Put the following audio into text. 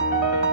Música